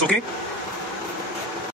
It's okay?